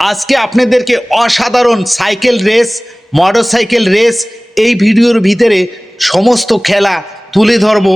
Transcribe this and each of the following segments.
আজকে আপনাদেরকে অসাধারণ সাইকেল রেস, মোটরসাইকেল রেস, এই ভিডিওর ভিতরে সমস্ত খেলা তুলে ধরবো।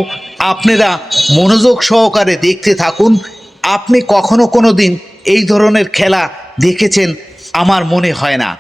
আপনারা মনোযোগ সহকারে দেখতে থাকুন। আপনি কখনো কোনো দিন এই ধরনের খেলা দেখেছেন? আমার মনে হয় না।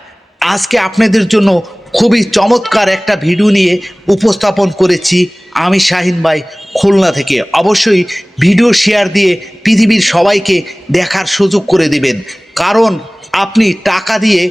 আজকে আপনাদের জন্য খুবই চমৎকার একটা ভিডিও নিয়ে উপস্থাপন করেছি আমি শাহিন ভাই খুলনা থেকে। অবশ্যই ভিডিও শেয়ার দিয়ে পৃথিবীর সবাইকে দেখার সুযোগ করে দিবেন। কারণ আপনি টাকা দিয়ে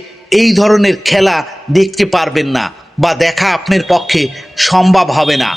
এই ধরনের খেলা দেখতে পারবেন না বা দেখা আপনার পক্ষে সম্ভব হবে না।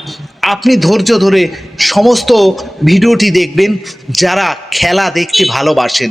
আপনি ধৈর্য ধরে সমস্ত ভিডিওটি দেখবেন, যারা খেলা দেখতে ভালোবাসেন।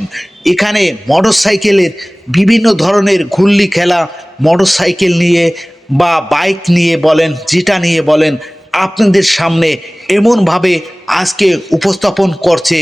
এখানে মোটরসাইকেলের বিভিন্ন ধরনের ঘুল্লি খেলা, মোটরসাইকেল নিয়ে বা বাইক নিয়ে বলেন যেটা নিয়ে বলেন, আপনাদের সামনে এমনভাবে আজকে উপস্থাপন করছে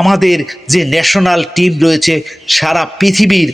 আমাদের যে ন্যাশনাল টিম রয়েছে, সারা পৃথিবীর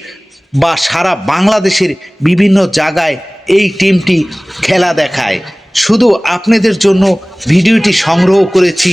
বা সারা বাংলাদেশের বিভিন্ন জায়গায় এই টিমটি খেলা দেখায়। শুধু আপনাদের জন্য ভিডিওটি সংগ্রহ করেছি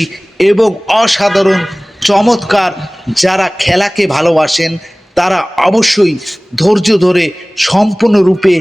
এবং অসাধারণ, চমৎকার যারা খেলাকে ভালোবাসেন, তারা অবশ্যই ধৈর্য ধরে সম্পূর্ণরূপে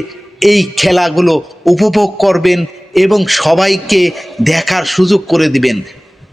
এই খেলাগুলো উপভোগ করবেন এবং সবাইকে দেখার সুযোগ করে দিবেন।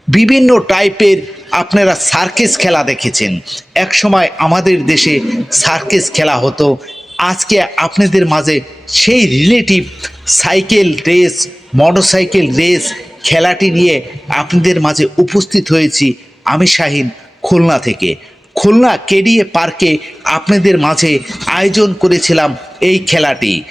বিভিন্ন টাইপের আপনারা সার্কেস খেলা দেখেছেন। একসময় আমাদের দেশে সার্কেস খেলা হতো। আজকে আপনাদের মাঝে সেই relative cycle race motorcycle race খেলাটি নিয়ে আপনাদের মাঝে উপস্থিত হয়েছি আমি শাহিন খুলনা থেকে। খুলনা কেডিএ পার্কে আপনাদের মাঝে আয়োজন করেছিলাম এই খেলাটি।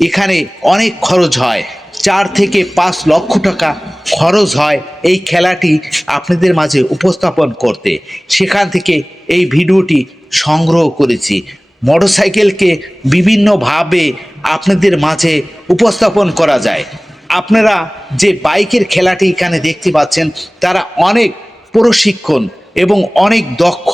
এখানে অনেক খরচ হয়। চার থেকে পাঁচ লক্ষ টাকা খরচ হয় এই খেলাটি আপনাদের মাঝে উপস্থাপন করতে। সেখান থেকে এই ভিডিওটি সংগ্রহ করেছি। মোটরসাইকেলকে বিভিন্নভাবে আপনাদের মাঝে উপস্থাপন করা যায়। আপনারা যে বাইকের খেলাটি এখানে দেখতে পাচ্ছেন, তারা অনেক প্রশিক্ষণ এবং অনেক দক্ষ।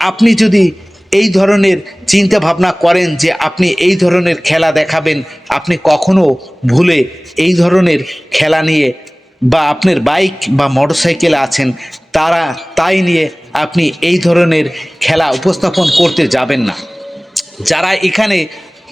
আপনি যদি এই ধরনের চিন্তা ভাবনা করেন যে আপনি এই ধরনের খেলা দেখাবেন, আপনি কখনো ভুলে এই ধরনের খেলা নিয়ে বা আপনার বাইক বা মোটরসাইকেল আছেন, তারা তাই নিয়ে আপনি এই ধরনের খেলা উপস্থাপন করতে যাবেন না। যারা এখানে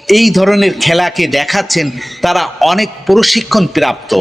এই ধরনের খেলাকে দেখাচ্ছেন, তারা অনেক প্রশিক্ষণ প্রাপ্ত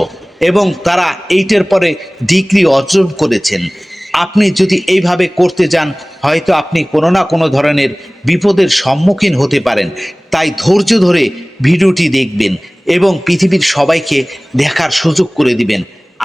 এবং তারা এইটার পরে ডিগ্রি অর্জন করেছেন। আপনি যদি এইভাবে করতে যান, হয়তো আপনি কোনো না কোনো ধরনের বিপদের সম্মুখীন হতে পারেন। তাই ধৈর্য ধরে ভিডিওটি দেখবেন এবং পৃথিবীর সবাইকে দেখার সুযোগ করে দিবেন।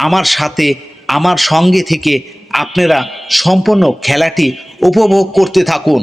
আমার সাথে, আমার সঙ্গে থেকে আপনারা সম্পূর্ণ খেলাটি উপভোগ করতে থাকুন,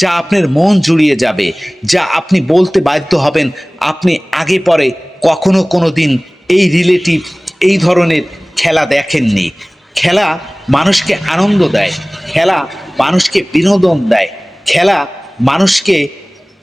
যা আপনার মন জুড়িয়ে যাবে, যা আপনি বলতে বাধ্য হবেন, আপনি আগে পরে কখনো কোনো দিন এই রিলেটিভ এই ধরনের খেলা দেখেননি। খেলা মানুষকে আনন্দ দেয়, খেলা মানুষকে বিনোদন দেয়, খেলা মানুষকে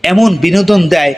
এমন বিনোদন দেয়,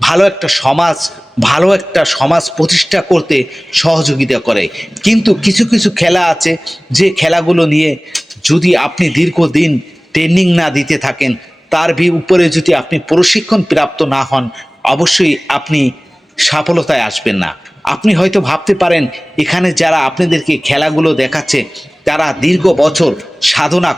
ভালো একটা সমাজ, ভালো একটা সমাজ প্রতিষ্ঠা করতে সহযোগিতা করে। কিন্তু কিছু কিছু খেলা আছে, যে খেলাগুলো নিয়ে যদি আপনি দীর্ঘদিন ট্রেনিং না দিতে থাকেন, তার উপরে যদি আপনি প্রশিক্ষণ প্রাপ্ত না হন, অবশ্যই আপনি সফলতায় আসবেন না। আপনি হয়তো ভাবতে পারেন, এখানে যারা আপনাদেরকে খেলাগুলো দেখাচ্ছে, তারা দীর্ঘ বছর সাধনা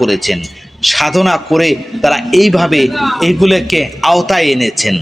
করেছেন। সাধনা করে তারা এইভাবে এইগুলোকে আওতায় এনেছেন।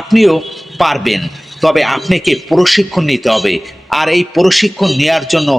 আপনিও পারবেন, তবে আপনাকে প্রশিক্ষণ নিতে হবে। আর এই প্রশিক্ষণ নেওয়ার জন্য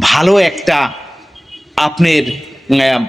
ভালো একটা আপনার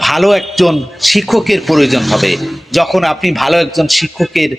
ভালো একজন শিক্ষকের প্রয়োজন হবে। যখন আপনি ভালো একজন শিক্ষকের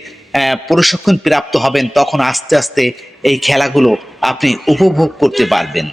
প্রশিক্ষণ প্রাপ্ত হবেন, তখন আস্তে আস্তে এই খেলাগুলো আপনি উপভোগ করতে পারবেন।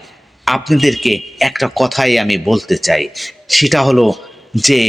আপনাদেরকে একটা কথাই আমি বলতে চাই, সেটা হলো যে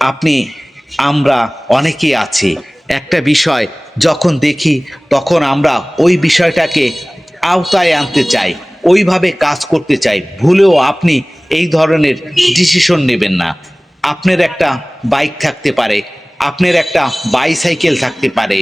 আপনি, আমরা অনেকেই আছি। একটা বিষয় যখন দেখি, তখন আমরা ওই বিষয়টাকে আওতায় আনতে চাই, ওইভাবে কাজ করতে চাই, ভুলেও আপনি এই ধরনের ডিসিশন নেবেন না। আপনার একটা বাইক থাকতে পারে, আপনার একটা বাইসাইকেল থাকতে পারে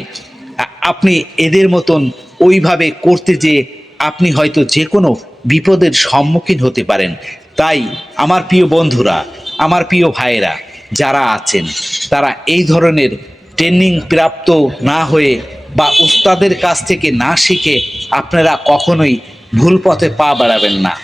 আপনি এদের মতন ওইভাবে করতে যে আপনি হয়তো যে কোনো বিপদের সম্মুখীন হতে পারেন। তাই আমার প্রিয় বন্ধুরা, আমার প্রিয় ভাইয়েরা, যারা আছেন, তারা এই ধরনের ট্রেনিং প্রাপ্ত না হয়ে বা উস্তাদের কাছ থেকে না শিখে আপনারা কখনোই ভুল পথে পা বাড়াবেন না।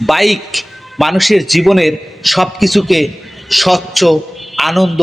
বাইক মানুষের জীবনের সব কিছুকে স্বচ্ছ, আনন্দ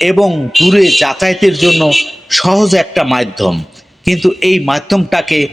এবং দূরে যাতায়াতের জন্য সহজ একটা মাধ্যম। কিন্তু এই মাধ্যমটাকে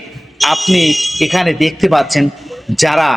আপনি এখানে দেখতে পাচ্ছেন, যারা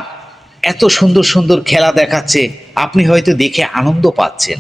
এত সুন্দর সুন্দর খেলা দেখাচ্ছে, আপনি হয়তো দেখে আনন্দ পাচ্ছেন।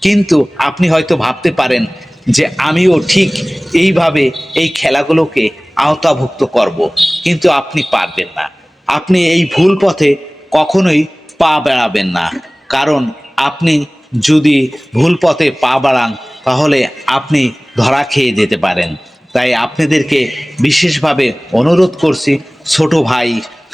কিন্তু আপনি হয়তো ভাবতে পারেন যে, আমিও ঠিক এইভাবে এই খেলাগুলোকে আওতাভুক্ত করব। কিন্তু আপনি পারবেন না। আপনি এই ভুল পথে কখনোই পা বেড়াবেন না। কারণ আপনি যদি ভুল পথে পা বাড়ান তাহলে আপনি ধরা খেয়ে যেতে পারেন। তাই আপনাদেরকে বিশেষভাবে অনুরোধ করছি, ছোট ভাই,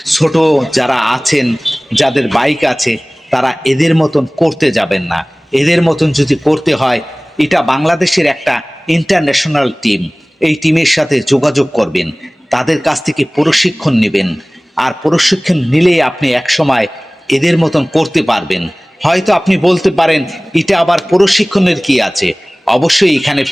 ছোট যারা আছেন, যাদের বাইক আছে, তারা এদের মতন করতে যাবেন না। এদের মতন যদি করতে হয়, এটা বাংলাদেশের একটা ইন্টারন্যাশনাল টিম এই টিমের সাথে যোগাযোগ করবেন, তাদের কাছ থেকে প্রশিক্ষণ নেবেন, আর প্রশিক্ষণ নিলেই আপনি একসময় এদের মতন করতে পারবেন। হয়তো আপনি বলতে পারেন, এটা আবার প্রশিক্ষণের কি আছে? অবশ্যই এখানে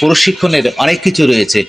প্রশিক্ষণের অনেক কিছু রয়েছে।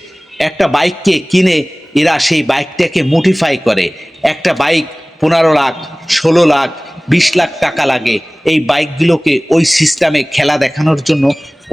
একটা বাইককে কিনে এরা সেই বাইকটাকে মোটিফাই করে। একটা বাইক পনেরো লাখ, ষোলো লাখ, বিশ লাখ টাকা লাগে। এই বাইকগুলোকে ওই সিস্টেমে খেলা দেখানোর জন্য,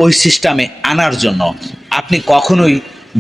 ওই সিস্টেমে আনার জন্য। আপনি কখনোই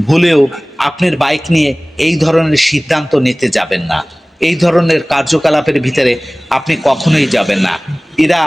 ভুলেও আপনার বাইক নিয়ে এই ধরনের সিদ্ধান্ত নিতে যাবেন না। এই ধরনের কার্যকলাপের ভিতরে আপনি কখনোই যাবেন না। এরা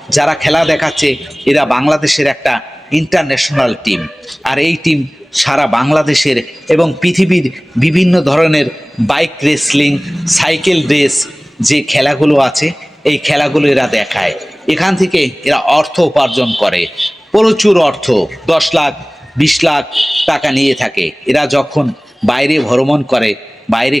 যারা খেলা দেখাচ্ছে, এরা বাংলাদেশের একটা ইন্টারন্যাশনাল টিম আর এই টিম সারা বাংলাদেশের এবং পৃথিবীর বিভিন্ন ধরনের বাইক রেসলিং সাইকেল রেস যে খেলাগুলো আছে, এই খেলাগুলো এরা দেখায়। এখান থেকে এরা অর্থ উপার্জন করে। প্রচুর অর্থ, দশ লাখ, বিশ লাখ টাকা নিয়ে থাকে। এরা যখন বাইরে ভ্রমণ করে, বাইরে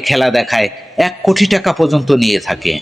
খেলা দেখায়, এক কোটি টাকা পর্যন্ত নিয়ে থাকে।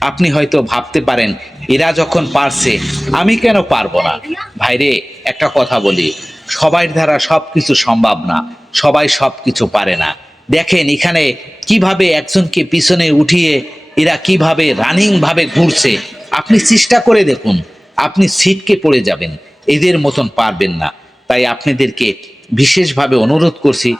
আপনি হয়তো ভাবতে পারেন, এরা যখন পারছে, আমি কেন পারব না? ভাইরে একটা কথা বলি। সবার দ্বারা সব কিছু সম্ভব না। সবাই সব কিছু পারে না। দেখেন এখানে কীভাবে একজনকে পিছনে উঠিয়ে এরা কীভাবে রানিং ভাবে ঘুরছে। আপনি চেষ্টা করে দেখুন। আপনি সিটকে পড়ে যাবেন। এদের মতন পারবেন না। তাই আপনাদেরকে বিশেষভাবে অনুরোধ করছি,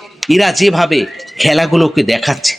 এরা যেভাবে খেলাগুলোকে দেখাচ্ছে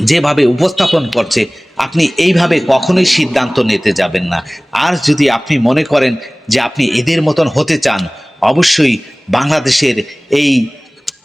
যেভাবে উপস্থাপন করছে, আপনি এইভাবে কখনোই সিদ্ধান্ত নিতে যাবেন না। আর যদি আপনি মনে করেন যে আপনি এদের মতন হতে চান, অবশ্যই বাংলাদেশের এই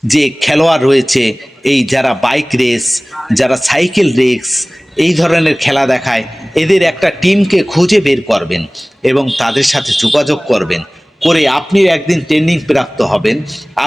যে খেলোয়াড় রয়েছে, এই যারা বাইক রেস, যারা সাইকেল রেস, এই ধরনের খেলা দেখায়, এদের একটা টিমকে খুঁজে বের করবেন এবং তাদের সাথে যোগাযোগ করবেন। করে আপনিও একদিন ট্রেনিং প্রাপ্ত হবেন,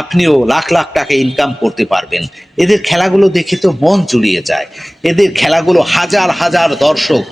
আপনিও লাখ লাখ টাকা ইনকাম করতে পারবেন। এদের খেলাগুলো দেখে তো মন জুড়িয়ে যায়। এদের খেলাগুলো হাজার হাজার দর্শক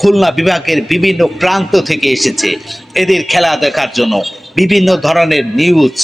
খুলনা বিভাগের বিভিন্ন প্রান্ত থেকে এসেছে। এদের খেলা দেখার জন্য বিভিন্ন ধরনের নিউজ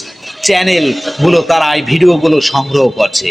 চ্যানেলগুলো তারা এই ভিডিওগুলো সংগ্রহ করছে।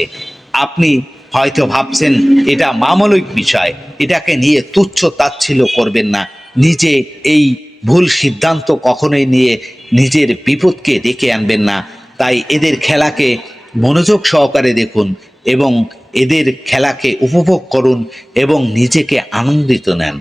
আপনি হয়তো ভাবছেন, এটা মামলিক বিষয়, এটাকে নিয়ে তুচ্ছ তাচ্ছিল্য করবেন না। নিজে এই ভুল সিদ্ধান্ত কখনোই নিয়ে নিজের বিপদকে ডেকে আনবেন না। তাই এদের খেলাকে মনোযোগ সহকারে দেখুন এবং এদের খেলাকে উপভোগ করুন এবং নিজেকে আনন্দিত নেন।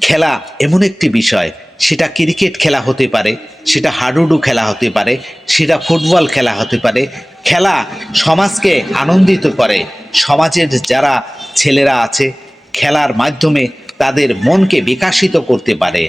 খেলা এমন একটি বিষয়, সেটা ক্রিকেট খেলা হতে পারে, সেটা হাডুডু খেলা হতে পারে, সেটা ফুটবল খেলা হতে পারে। খেলা সমাজকে আনন্দিত করে, সমাজের যারা ছেলেরা আছে, খেলার মাধ্যমে তাদের মনকে বিকাশিত করতে পারে।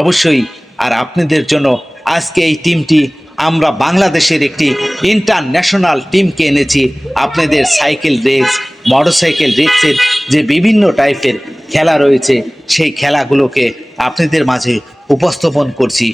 অবশ্যই। আর আপনাদের জন্য আজকে এই টিমটি আমরা বাংলাদেশের একটি ইন্টারন্যাশনাল টিমকে এনেছি। আপনাদের সাইকেল রেস মোটরসাইকেল রেসের যে বিভিন্ন টাইপের খেলা রয়েছে, সেই খেলাগুলোকে আপনাদের মাঝে উপস্থাপন করছি।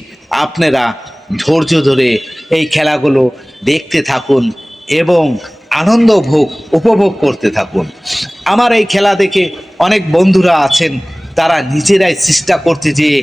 আপনারা ধৈর্য ধরে এই খেলাগুলো দেখতে থাকুন এবং আনন্দ ভোগ, উপভোগ করতে থাকুন। আমার এই খেলা দেখে অনেক বন্ধুরা আছেন, তারা নিজেরাই চেষ্টা করতে যেয়ে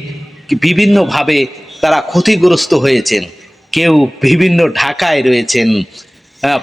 বিভিন্নভাবে তারা ক্ষতিগ্রস্ত হয়েছেন। কেউ বিভিন্ন ঢাকায় রয়েছেন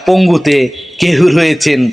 পঙ্গুতে কেউ রয়েছেন,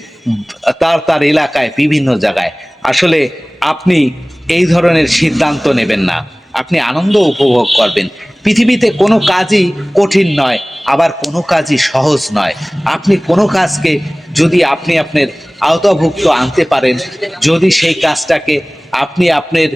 তার তার এলাকায় বিভিন্ন জায়গায়। আসলে আপনি এই ধরনের সিদ্ধান্ত নেবেন না। আপনি আনন্দ উপভোগ করবেন। পৃথিবীতে কোনো কাজই কঠিন নয়, আবার কোনো কাজই সহজ নয়। আপনি কোনো কাজকে যদি আপনি আপনার আওতাভুক্ত আনতে পারেন, যদি সেই কাজটাকে আপনি আপনার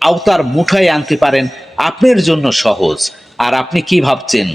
আওতার মুঠায় আনতে পারেন। আপনার জন্য সহজ। আর আপনি কি ভাবছেন?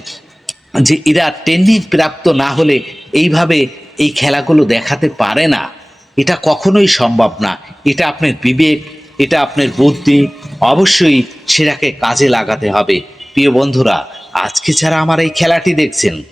যে এরা ট্রেনিং প্রাপ্ত না হলে এইভাবে এই খেলাগুলো দেখাতে পারে না? এটা কখনোই সম্ভব না। এটা আপনার বিবেক, এটা আপনার বুদ্ধি। অবশ্যই সেটাকে কাজে লাগাতে হবে। প্রিয় বন্ধুরা, আজকে যারা আমার এই খেলাটি দেখছেন,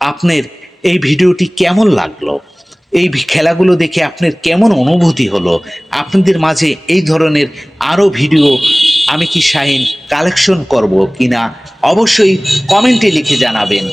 আপনার এই ভিডিওটি কেমন লাগল? এই খেলাগুলো দেখে আপনার কেমন অনুভূতি হলো? আপনাদের মাঝে এই ধরনের আরও ভিডিও আমি কি শাহিন কালেকশন করব কিনা অবশ্যই কমেন্টে লিখে জানাবেন।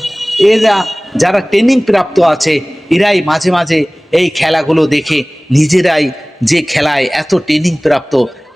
এরা যারা ট্রেনিং প্রাপ্ত আছে, এরাই মাঝে মাঝে এই খেলাগুলো দেখে নিজেরাই যে খেলায় এত ট্রেনিং প্রাপ্ত,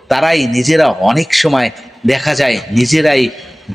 তারাই নিজেরা অনেক সময় দেখা যায় নিজেরাই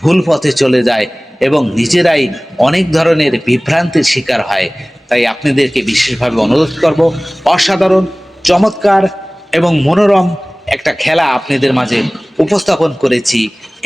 ভুল পথে চলে যায় এবং নিজেরাই অনেক ধরনের বিভ্রান্তির শিকার হয়। তাই আপনাদেরকে বিশেষভাবে অনুরোধ করব, অসাধারণ, চমৎকার এবং মনোরম একটা খেলা আপনাদের মাঝে উপস্থাপন করেছি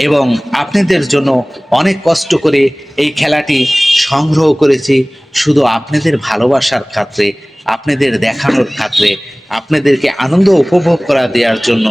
এবং আপনাদের জন্য অনেক কষ্ট করে এই খেলাটি সংগ্রহ করেছি। শুধু আপনাদের ভালোবাসার ক্ষেত্রে আপনাদের দেখানোর ক্ষেত্রে আপনাদেরকে আনন্দ উপভোগ করা দেওয়ার জন্য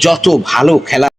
যত ভালো খেলা